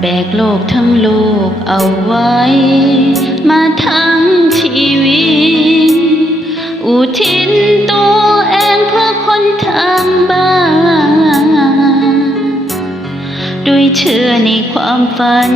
แบกโลกทั้งโลกเอาไว้ มาทั้งชีวิต อุทิศตัวเองเพื่อคนทางบ้านด้วยเชื่อในความฝัน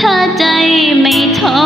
ถ้าใจไม่ท้อ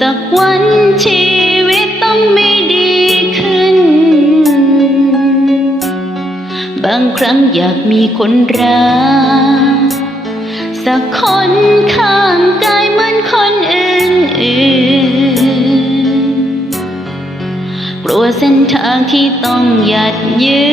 สักวันชี บางครั้งอยากมีคนรัก สักคนข้างกายเหมือนคนอื่นกลัวเส้นทางที่ต้องหยัดยื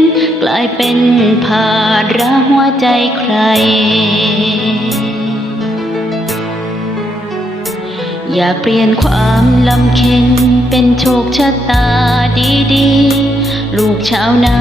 น กลายเป็นภาระหัวใจใคร อยากเปลี่ยนความลำเค็นเป็นโชคชะตาดีๆ ลูกชาวนา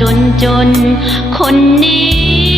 จนจนๆคนนี้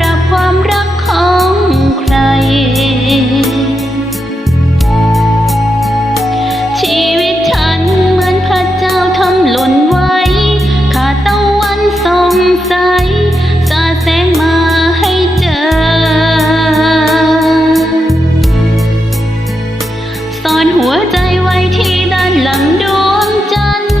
อนหัวใจไว้ที่ด้านหลังดวงจันทร์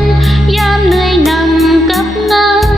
ยามเหนื่อยหนำกับงาน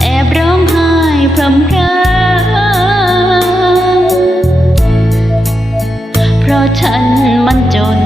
แอบร้องไห้พรำเพรเพราะฉันมันจน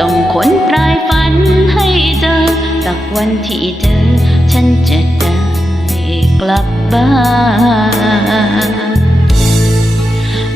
ต้องขนปลายฝันให้เจอ สักวันที่เจอ ฉันจะได้กลับบ้าน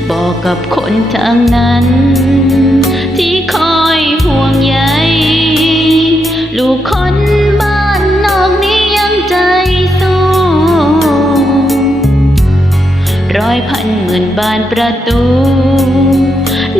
บอกกับคนทางนั้น ที่คอยห่วงใยลูกคนบ้านนอกนี้ยังใจสู้ร้อยพันหมื่นบานประตู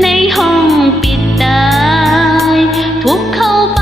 ในห้องปิดตายทุกเข้าไป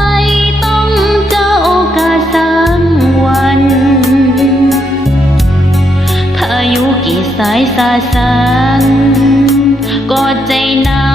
ต้องเจอโอกาสสามวันพายุกี่สายสาสานกอดใจนา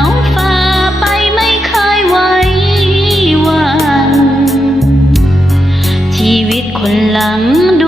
คนหลังด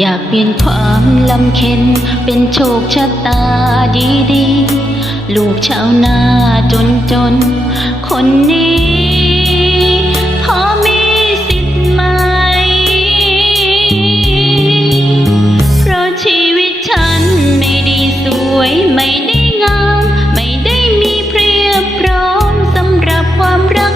อยากเปลี่ยนความลำเค็นเป็นโชคชะตาดีๆลูกชาวนาจนจนๆคนนี้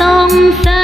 ส่องใสส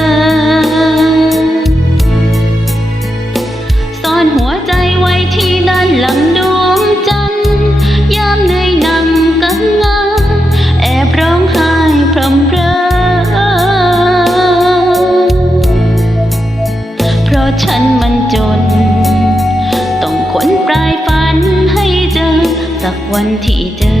วันที่เจอ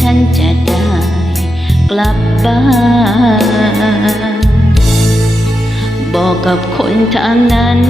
ฉันจะได้กลับบ้านบอกกับคนทางนั้น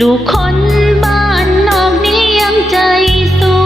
ลูกคนบ้านนอกนี้ยังใจสู้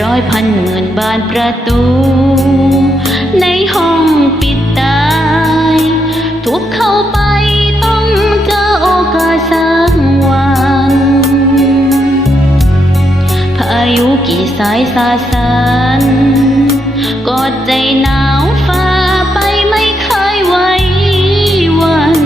ร้อยพันหมื่นบานประตู ในห้องปิด กี่สายสาสันกอดใจหนาวฟ้าไปไม่เคยไว้วัน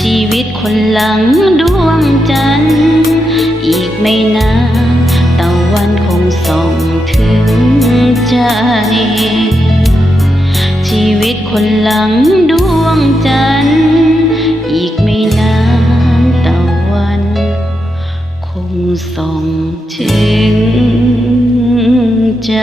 ชีวิตคนหลังดวงจันทร์อีกไม่นานตะวันคงส่องถึงใจ ชีวิตคนหลังดวงจันทร์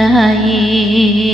hay.